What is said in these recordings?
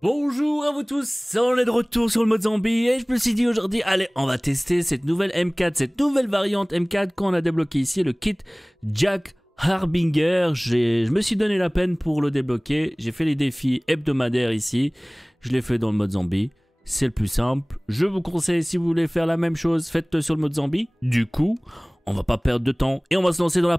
Bonjour à vous tous, on est de retour sur le mode zombie et je me suis dit aujourd'hui, allez, on va tester cette nouvelle M4, cette nouvelle variante M4 qu'on a débloqué ici, le kit Jack Harbinger. Je me suis donné la peine pour le débloquer, j'ai fait les défis hebdomadaires ici, je l'ai fait dans le mode zombie. C'est le plus simple. Je vous conseille, si vous voulez faire la même chose, faites-le sur le mode zombie. Du coup, on va pas perdre de temps et on va se lancer dans la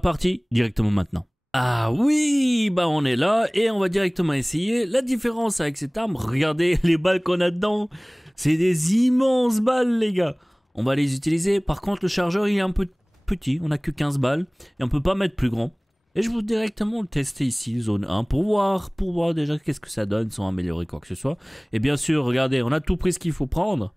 partie directement maintenant. Ah oui, bah on est là et on va directement essayer. La différence avec cette arme, regardez les balles qu'on a dedans. C'est des immenses balles les gars. On va les utiliser. Par contre le chargeur il est un peu petit, on a que 15 balles et on peut pas mettre plus grand. Et je vais directement le tester ici, zone 1, pour voir, pour voir déjà qu'est-ce que ça donne sans améliorer quoi que ce soit. Et bien sûr, regardez, on a tout pris ce qu'il faut prendre.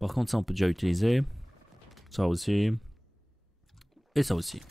Par contre ça on peut déjà utiliser. Ça aussi. Et ça aussi.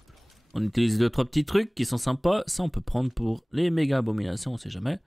On utilise deux trois petits trucs qui sont sympas. Ça, on peut prendre pour les méga abominations, on sait jamais.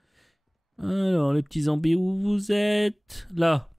Alors, les petits zombies, où vous êtes? Là.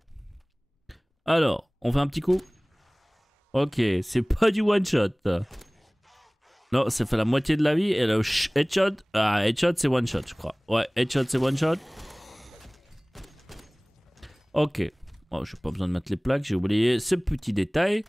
Alors, on fait un petit coup. Ok, c'est pas du one shot. Non, ça fait la moitié de la vie. Et le headshot. Ah, headshot, c'est one shot, je crois. Ouais, headshot, c'est one shot. Ok. Oh, j'ai pas besoin de mettre les plaques, j'ai oublié ce petit détail.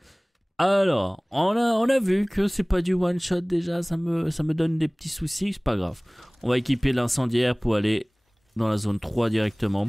Alors, on a, vu que c'est pas du one shot déjà, ça me, ça me donne des petits soucis, c'est pas grave. On va équiper l'incendiaire pour aller dans la zone 3 directement.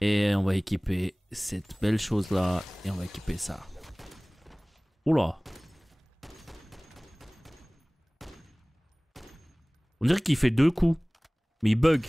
Et on va équiper cette belle chose là, et on va équiper ça. Oula On dirait qu'il fait deux coups, mais il bug.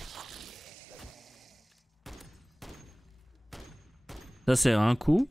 Ça c'est un coup.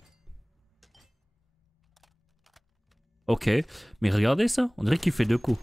Ok, mais regardez ça, on dirait qu'il fait deux coups.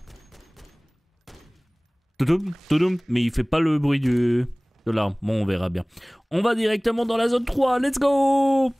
Toudoum, toudoum, mais il fait pas le bruit du, de l'arme. Bon, on verra bien. On va directement dans la zone 3, let's go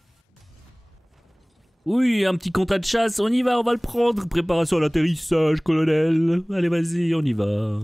Oui, un petit contrat de chasse, on y va, on va le prendre. Préparation à l'atterrissage, colonel. Allez, vas-y, on y va.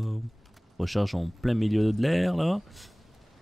Recharge en plein milieu de l'air, là.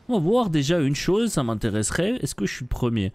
On va voir déjà une chose, ça m'intéresserait. Est-ce que je suis premier?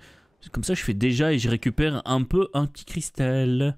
Comme ça, je fais déjà et je récupère un peu un petit cristal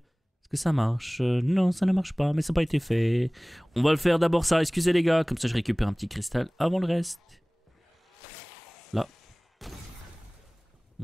que ça marche euh, Non, ça ne marche pas, mais ça n'a pas été fait. On va le faire d'abord ça, excusez les gars, comme ça je récupère un petit cristal avant le reste. Là.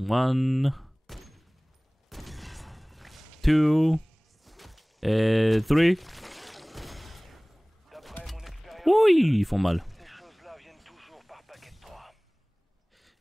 One. Two. Et three. Oui, ils font mal.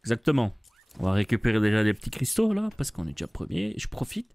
Exactement. On va récupérer déjà des petits cristaux là, parce qu'on est déjà premier. Je profite.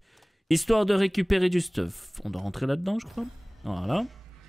Histoire de récupérer du stuff. On doit rentrer là-dedans, je crois. Voilà.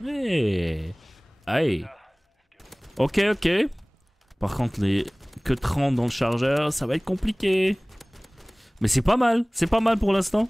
Hey. Aïe. Ok, ok. Par contre, les que 30 dans le chargeur, ça va être compliqué. Mais c'est pas mal. C'est pas mal pour l'instant.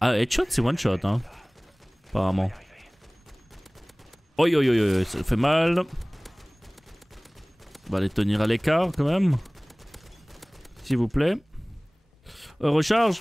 Ah, headshot, c'est one shot, hein. Apparemment. Oi, oi, oi, oi, ça fait mal. On va les tenir à l'écart quand même. S'il vous plaît. Euh, recharge.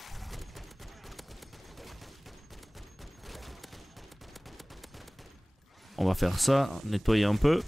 On va faire ça, nettoyer un peu.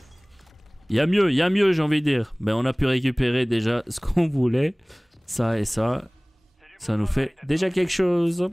Il y a mieux, il y a mieux, j'ai envie de dire. Mais on a pu récupérer déjà ce qu'on voulait. Ça et ça. Ça nous fait déjà quelque chose.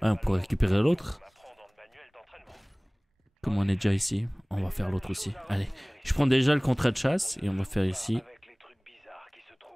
Ah, on pourrait récupérer l'autre. Comme on est déjà ici, on va faire l'autre aussi. Allez, je prends déjà le contrat de chasse et on va faire ici.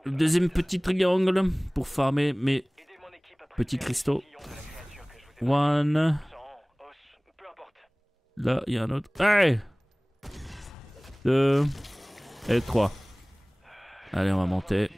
Deuxième petit triangle pour farmer mes petits cristaux. One. Là, il y a un autre. Hey Deux. Et trois. Allez, on va monter.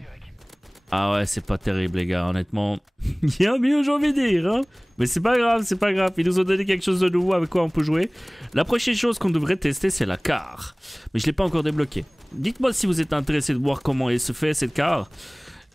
Ah ouais, c'est pas terrible, les gars, honnêtement. il y a mieux, j'ai envie de dire. Hein Mais c'est pas grave, c'est pas grave. Ils nous ont donné quelque chose de nouveau avec quoi on peut jouer. La prochaine chose qu'on devrait tester, c'est la car. Mais je l'ai pas encore débloqué. Dites-moi si vous êtes intéressé de voir comment elle se fait, cette car.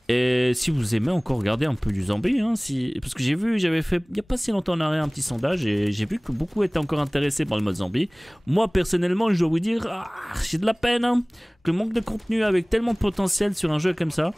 Et si vous aimez encore regarder un peu du zombie, hein, parce que j'ai vu, j'avais fait il n'y a pas si longtemps en arrière un petit sondage et j'ai vu que beaucoup étaient encore intéressés par le mode zombie. Moi personnellement, je dois vous dire, ah, j'ai de la peine hein, que le manque de contenu avec tellement de potentiel sur un jeu comme ça,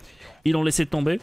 ils l'ont laissé tomber.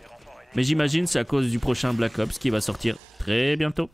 Mais j'imagine c'est à cause du prochain Black Ops qui va sortir très bientôt.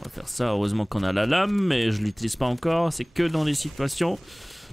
On va faire ça, heureusement qu'on a la lame, mais je l'utilise pas encore, c'est que dans des situations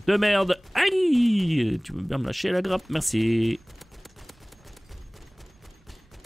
de merde. Aïe Tu veux bien me lâcher la grappe? Merci.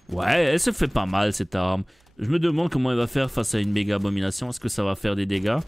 Ouais, elle se fait pas mal cette arme. Je me demande comment elle va faire face à une méga abomination. Est-ce que ça va faire des dégâts?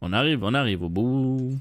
On arrive, on arrive au bout.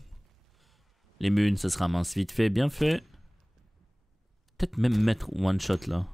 Les munes, ça sera mince vite fait, bien fait. Peut-être même mettre one shot là.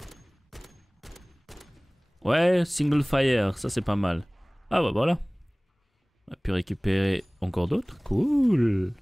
Ouais, single fire, ça c'est pas mal. Ah bah voilà. On a pu récupérer encore d'autres. Cool.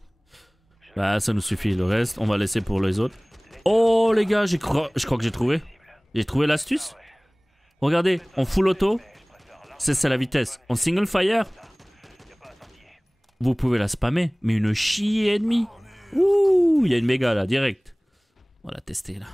Bah ça nous suffit, le reste on va laisser pour les autres. Oh les gars, je crois que j'ai trouvé. J'ai trouvé l'astuce. Regardez, en full auto, c'est la vitesse. En single fire, vous pouvez la spammer, mais une chier ennemie. Ouh, il y a une méga là, direct. On va la tester là.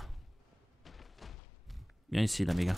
Viens ici la méga.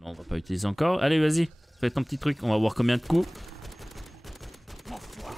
non, on va pas utiliser encore. Allez, vas-y, fais ton petit truc. On va voir combien de coups.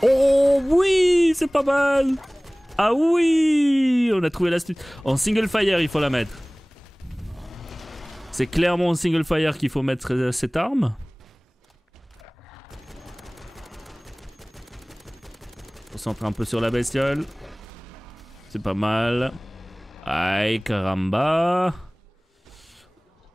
Oh oui, c'est pas mal. Ah oui, on a trouvé l'astuce. En single fire, il faut la mettre. C'est clairement en single fire qu'il faut mettre euh, cette arme. Concentre un peu sur la bestiole. C'est pas mal. Aïe, caramba.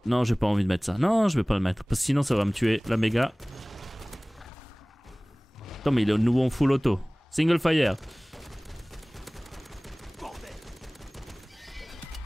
Non, j'ai pas envie de mettre ça. Non, je vais pas le mettre. Parce que sinon, ça va me tuer. La méga. Attends, mais il est nouveau en full auto. Single fire.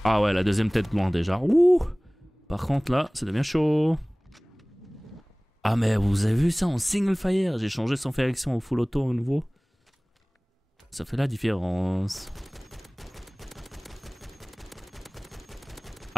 Ah ouais, la deuxième tête loin déjà. Ouh Par contre là, ça devient chaud. Ah mais vous avez vu ça en single fire? J'ai changé son faire action au full auto au nouveau. Ça fait la différence.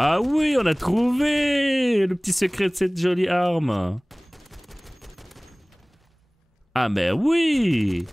Ah oui, on a trouvé le petit secret de cette jolie arme. Ah mais oui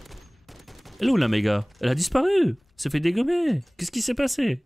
Elle est où la méga? Elle a disparu Ça fait dégommer Qu'est-ce qui s'est passé?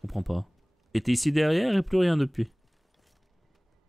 Comprends pas. Était ici derrière et plus rien depuis.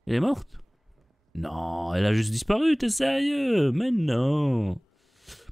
Elle est morte? Non, elle a juste disparu, t'es sérieux? Mais non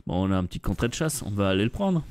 Bon, on a un petit contrat de chasse, on va aller le prendre.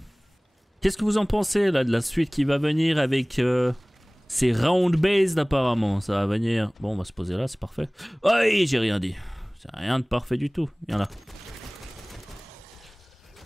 Qu'est-ce que vous en pensez là de la suite qui va venir avec euh, ces round based apparemment Ça va venir... Bon, on va se poser là, c'est parfait. Oui, j'ai rien dit. C'est rien de parfait du tout. Viens là.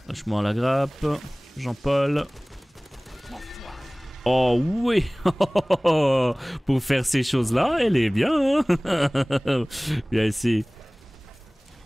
Lâche-moi la grappe. Jean-Paul. Oh oui Pour faire ces choses-là, elle est bien. Hein Viens ici.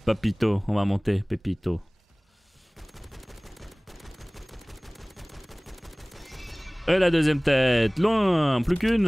Papito, on va monter, Pépito. Et la deuxième tête, loin, plus qu'une.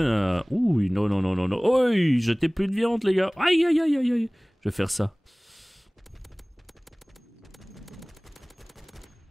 Ouh, non, non, non, non, non. Oui, jetez plus de viande, les gars. Aïe, aïe, aïe, aïe, aïe. Je vais faire ça.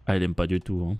Ah, elle aime pas du tout, hein.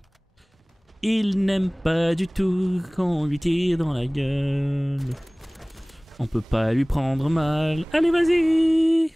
Il n'aime pas du tout qu'on lui tire dans la gueule. On peut pas lui prendre mal. Allez, vas-y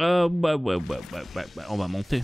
Euh, ouais, ouais, ouais, ouais, ouais, ouais, on va monter.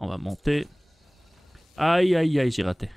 On va monter. Aïe, aïe, aïe, j'ai raté.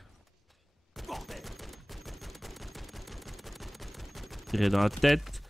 Tirer dans la tête.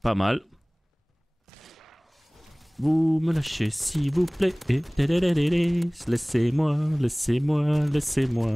Pas mal. Vous me lâchez s'il vous plaît. Laissez-moi, laissez-moi, laissez-moi.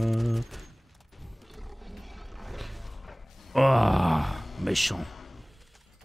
Oh, méchant.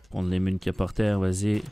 Prendre les munes qu'il y a par terre, vas-y.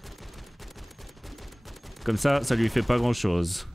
Comme ça, ça lui fait pas grand chose.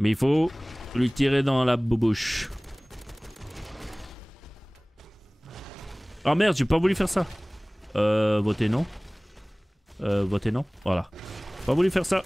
Mais il faut lui tirer dans la bouche. Oh merde, j'ai pas voulu faire ça. Euh, votez non. Euh, votez non. Voilà. Pas voulu faire ça.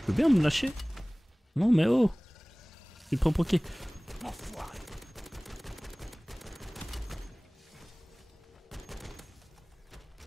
Je peux bien me lâcher Non mais oh Il prend pour qui?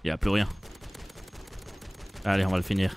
Il a plus rien. Allez, on va le finir.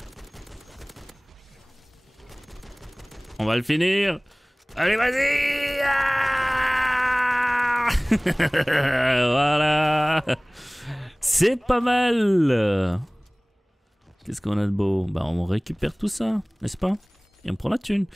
On va le finir. Allez, vas-y ah Voilà c'est pas mal Qu'est-ce qu'on a de beau? Bah on récupère tout ça, n'est-ce pas? Et on prend la thune.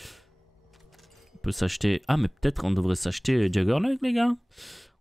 On peut s'acheter... Ah mais peut-être on devrait s'acheter Juggernaut les gars.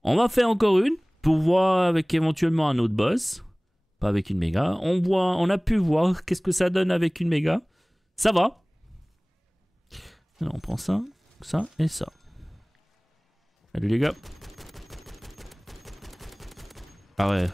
On va faire encore une pour voir avec éventuellement un autre boss avec une méga. On, voit, on a pu voir qu'est-ce que ça donne avec une méga. Ça va. On prend ça, ça et ça. Salut les gars. Ah ouais.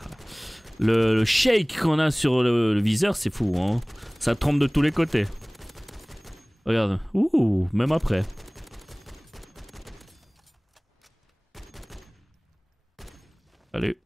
Le, le shake qu'on a sur le, viseur, c'est fou. Hein. Ça trempe de tous les côtés. Regarde. Ouh, même après. Salut.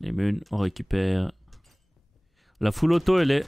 Les munes, on récupère la full auto, elle est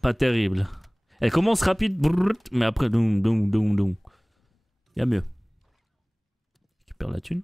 pas terrible. Elle commence rapide, brrrt, mais après, doum, doum, doum, doum. Y a mieux. Récupère la thune.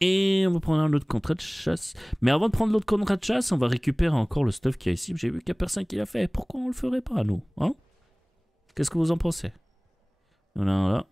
Et on va prendre un autre contrat de chasse. Mais avant de prendre l'autre contrat de chasse, on va récupérer encore le stuff qu'il y a ici. J'ai vu qu'il n'y a personne qui l'a fait. Pourquoi on le ferait pas, nous hein? Qu'est-ce que vous en pensez? On a un là.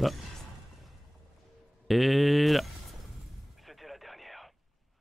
Là. Et là.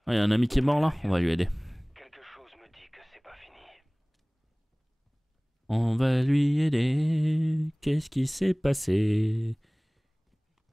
Dernière. Ah, il y a un ami qui est mort là? On va lui aider. Quelque chose me dit que c'est pas fini. On va lui aider. Qu'est-ce qui s'est passé?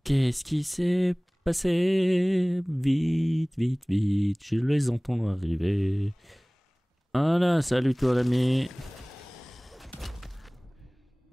Qu'est-ce qui s'est passé? Vite, vite, vite. Je les entends arriver. Voilà, salut toi l'ami.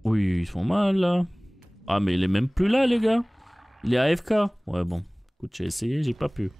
Oui, ils font mal là. Ah, mais il est même plus là, les gars. Il est AFK. Ouais, bon. Écoute, j'ai essayé, j'ai pas pu.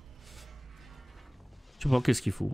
Je sais pas qu'est-ce qu'il faut.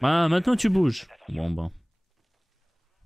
On Ah, maintenant tu bouges. Bon, ben.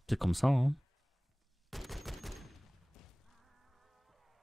C'est comme ça, hein.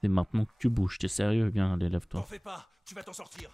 C'est maintenant que tu bouges. T'es sérieux? Viens, allez, lève-toi. Fais pas, tu vas t'en sortir.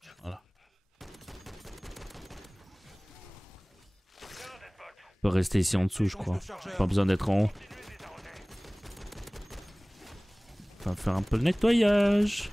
Tu peux rester ici en dessous, je crois. Pas besoin d'être en haut. On va faire un peu le nettoyage.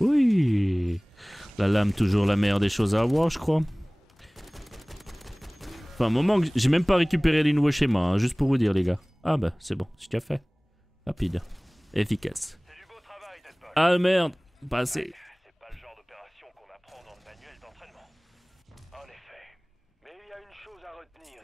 Oui. La lame, toujours la meilleure des choses à avoir, je crois. Enfin, un moment que j'ai même pas récupéré les nouveaux schémas, hein, juste pour vous dire, les gars. Ah bah, c'est bon, c'est déjà fait. Rapide. Efficace. Ah merde, pas assez.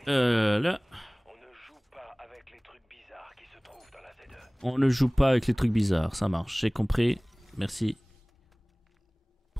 Euh, là, On ne joue pas avec les trucs bizarres qui se trouvent dans la Z2. on ne joue pas avec les trucs bizarres, ça marche, j'ai compris. Merci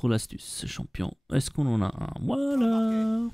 l'astuce, champion. Est-ce qu'on en a un? Voilà.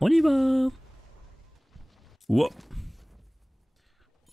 On y va. Wow.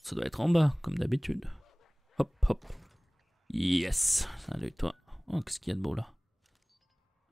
Ça doit être en bas, comme d'habitude. Hop, hop. Yes. Salut toi. Oh, qu'est-ce qu'il y a de beau là?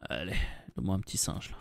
Allez, donne-moi un petit singe là.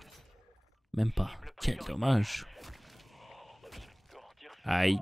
Même pas. Quel dommage. Aïe.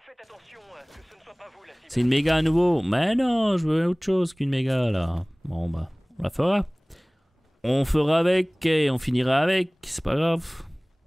Faites attention à ce que ce ne soit pas vous la cible. C'est une méga à nouveau. Mais non, je veux autre chose qu'une méga là. Bon bah, on la fera. On fera avec et on finira avec. C'est pas grave.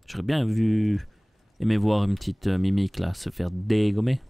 J'aurais bien vu aimer voir une petite euh, mimique là se faire dégommer.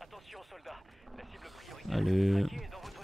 Attention, soldats. La cible prioritaire. Allez. Dans votre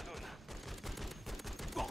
zone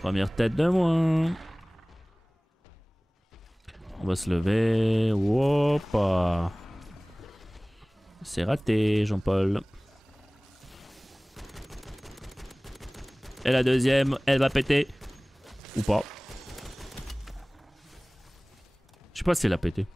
Première tête de moins. On va se lever. Wopa. C'est raté, Jean-Paul. Et la deuxième, elle va péter. Ou pas. Je sais pas si elle a pété.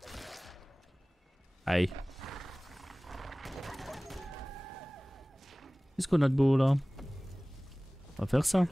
Aïe. Qu'est-ce qu'on a de beau là? On va faire ça.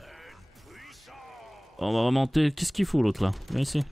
On va remonter. Qu'est-ce qu'il faut l'autre là? Viens ici.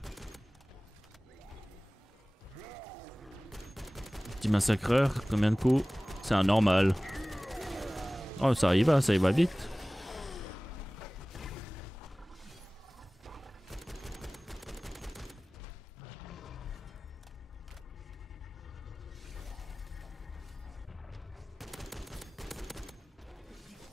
Massacreur, combien de coups? C'est un normal. Oh ça y va, ça y va vite.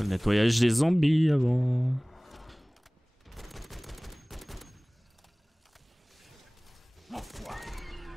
Le nettoyage des zombies avant.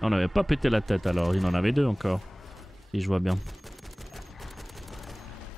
On n'avait pas pété la tête alors, il en avait deux encore. Si je vois bien.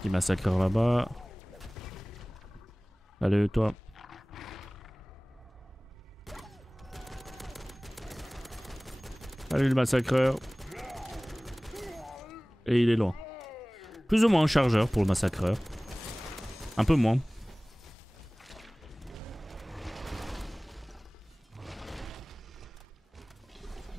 Petit massacreur là-bas. Allez, toi. Allez, le massacreur. Et il est loin. Plus ou moins un chargeur pour le massacreur. Un peu moins.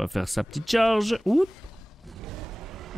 Va faire sa petite charge.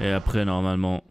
Et après, normalement,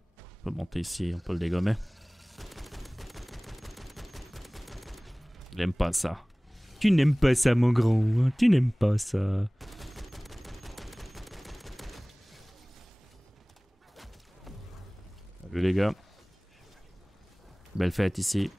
on peut monter ici, on peut le dégommer. Il aime pas ça. Tu n'aimes pas ça, mon grand. Tu n'aimes pas ça. Salut les gars. Belle fête ici.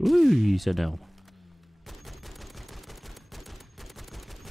Oui, ça énerve.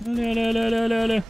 Allez, allez, allez, allez, allez.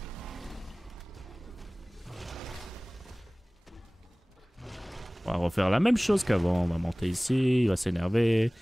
On va refaire la même chose qu'avant. On va monter ici, il va s'énerver.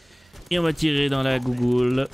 Et on va tirer dans la gougoule.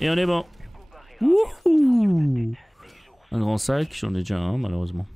Et on est bon. Wouhou Un grand sac, j'en ai déjà un malheureusement.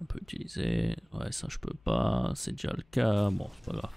On peut Ouais, ça je peux pas, c'est déjà le cas. Bon, c'est pas grave.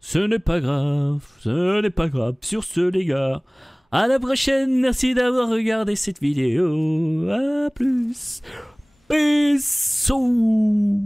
Ce n'est pas grave, ce n'est pas grave. Sur ce les gars, à la prochaine. Merci d'avoir regardé cette vidéo. À plus. Bisous